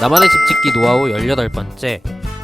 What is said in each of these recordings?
나만의 집 짓기 노하우 18번째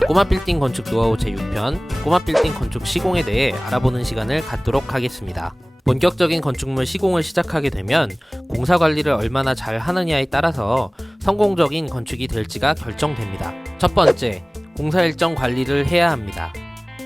꼬마 빌딩 건축 노하우 제6편 꼬마 빌딩 건축 시공에 대해 알아보는 시간을 갖도록 하겠습니다. 본격적인 건축물 시공을 시작하게 되면 공사 관리를 얼마나 잘 하느냐에 따라서 성공적인 건축이 될지가 결정됩니다. 첫 번째, 공사 일정 관리를 해야 합니다.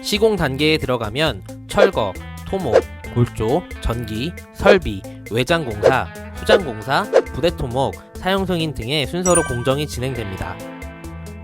시공 단계에 들어가면 철거, 토목, 골조, 전기, 설비, 외장 공사, 후장 공사, 부대 토목, 사용 승인 등의 순서로 공정이 진행됩니다.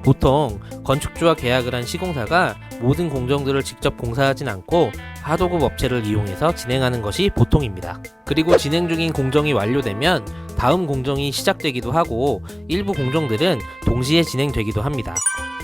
보통 건축주와 계약을 한 시공사가 모든 공정들을 직접 공사하진 않고 하도급 업체를 이용해서 진행하는 것이 보통입니다. 그리고 진행 중인 공정이 완료되면 다음 공정이 시작되기도 하고 일부 공정들은 동시에 진행되기도 합니다.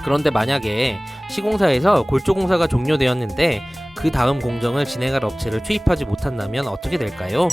그런데 만약에 시공사에서 골조 공사가 종료되었는데 그 다음 공정을 진행할 업체를 투입하지 못한다면 어떻게 될까요?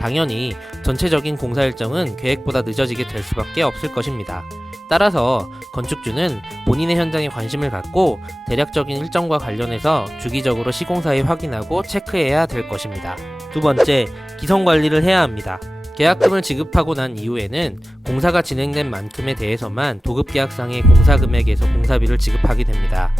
당연히 전체적인 공사 일정은 계획보다 늦어지게 될 수밖에 없을 것입니다. 따라서 건축주는 본인의 현장에 관심을 갖고 대략적인 일정과 관련해서 주기적으로 시공 사에 확인하고 체크해야 될 것입니다. 두 번째, 기성 관리를 해야 합니다. 계약금을 지급하고 난 이후에는 공사가 진행된 만큼에 대해서만 도급계약상의 공사 금액에서 공사비를 지급하게 됩니다.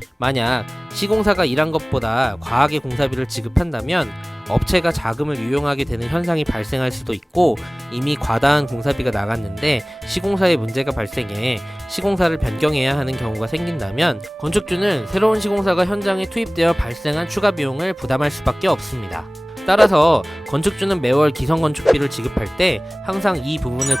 만약 시공사가 일한 것보다 과하게 공사비를 지급한다면 업체가 자금을 유용하게 되는 현상이 발생할 수도 있고 이미 과다한 공사비가 나갔는데 시공사에 문제가 발생해 시공사를 변경해야 하는 경우가 생긴다면 건축주는 새로운 시공사가 현장에 투입되어 발생한 추가 비용을 부담할 수밖에 없습니다. 따라서 건축주는 매월 기성 건축비를 지급할 때 항상 이 부분을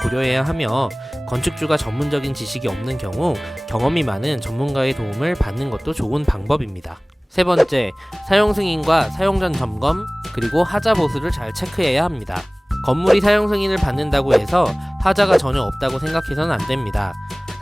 고려해야 하며 건축주가 전문적인 지식이 없는 경우 경험이 많은 전문가의 도움을 받는 것도 좋은 방법입니다. 세 번째, 사용 승인과 사용 전 점검 그리고 하자 보수를 잘 체크해야 합니다. 건물이 사용 승인을 받는다고 해서 하자가 전혀 없다고 생각해서는 안 됩니다.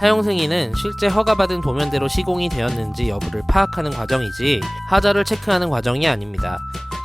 사용 승인은 실제 허가받은 도면대로 시공이 되었는지 여부를 파악하는 과정이지 하자를 체크하는 과정이 아닙니다.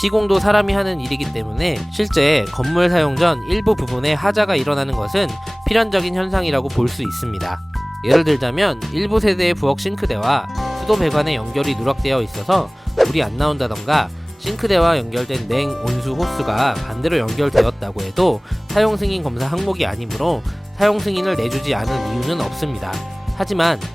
시공도 사람이 하는 일이기 때문에 실제 건물 사용 전 일부 부분에 하자가 일어나는 것은 필연적인 현상이라고 볼 수 있습니다. 예를 들자면 일부 세대의 부엌 싱크대와 수도 배관의 연결이 누락되어 있어서 물이 안 나온다던가 싱크대와 연결된 냉 온수 호스가 반대로 연결되었다고 해도 사용 승인 검사 항목이 아니므로 사용 승인을 내주지 않을 이유는 없습니다. 하지만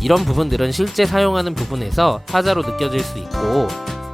이런 부분들은 실제 사용하는 부분에서 하자로 느껴질 수 있고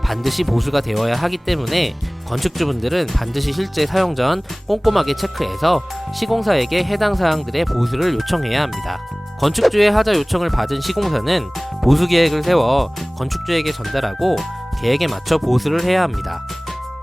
반드시 보수가 되어야 하기 때문에 건축주분들은 반드시 실제 사용 전 꼼꼼하게 체크해서 시공사에게 해당 사항들의 보수를 요청해야 합니다. 건축주의 하자 요청을 받은 시공사는 보수 계획을 세워 건축주에게 전달하고 계획에 맞춰 보수를 해야 합니다.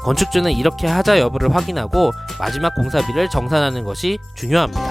건축주는 이렇게 하자 여부를 확인하고 마지막 공사비를 정산하는 것이 중요합니다.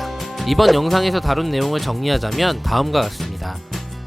이번 영상에서 다룬 내용을 정리하자면 다음과 같습니다.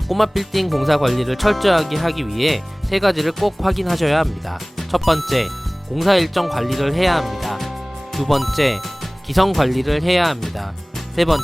꼬마 빌딩 공사 관리를 철저하게 하기 위해 세 가지를 꼭 확인하셔야 합니다. 첫 번째, 공사 일정 관리를 해야 합니다. 두 번째, 기성 관리를 해야 합니다. 세 번째,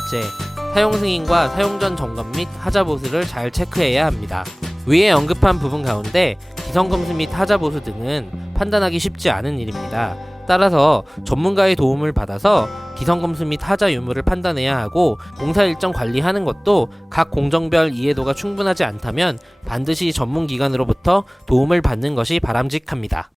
사용 승인과 사용 전 점검 및 하자 보수를 잘 체크해야 합니다. 위에 언급한 부분 가운데 기성 검수 및 하자 보수 등은 판단하기 쉽지 않은 일입니다. 따라서 전문가의 도움을 받아서 기성 검수 및 하자 유무를 판단해야 하고 공사 일정 관리하는 것도 각 공정별 이해도가 충분하지 않다면 반드시 전문 기관으로부터 도움을 받는 것이 바람직합니다.